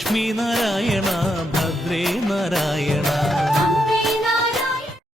ലക്ഷ്മി നാരായണ ഭദ്രേ നാരായണ.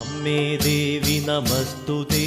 അമ്മേ ദേവി നമസ്തുതേ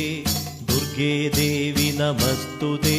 ദുർഗേ ദേവി നമസ്തുതേ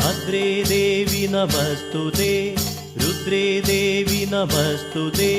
ഭദ്രേ ദേവി നമസ്തുതേ രുദ്രേ ദേവി നമസ്തുതേ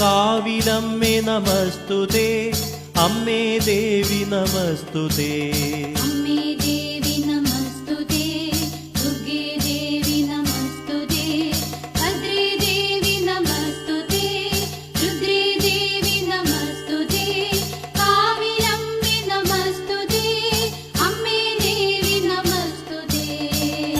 കാവിലമ്മേ നമസ്തുതേ അമ്മേ ദേവി നമസ്തുതേ.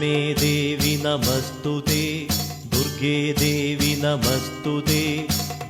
मे देवि नमस्तु ते दुर्गे देवि नमस्तु ते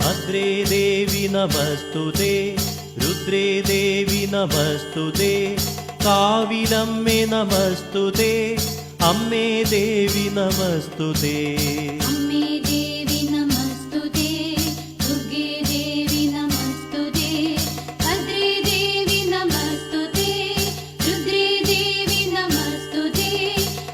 भद्रे देवि नमस्तु ते रुद्रे देवि नमस्तु ते काविलम्मे नमस्तु ते अम्मे देवि नमस्तु ते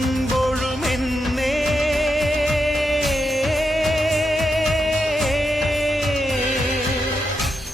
കാലിടറുമ്പോഴും എന്നേ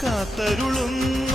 കാത്തരുളുന്നൊരമ്മേ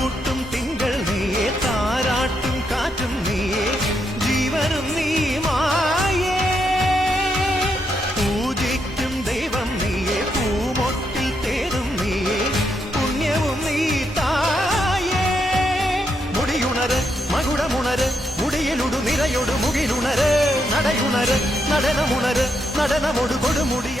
நிறையொடு முகிலுணரு நடையுணரு நடனமுணரு நடனமொடு கொடுமுடிய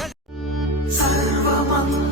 சர்வமந்த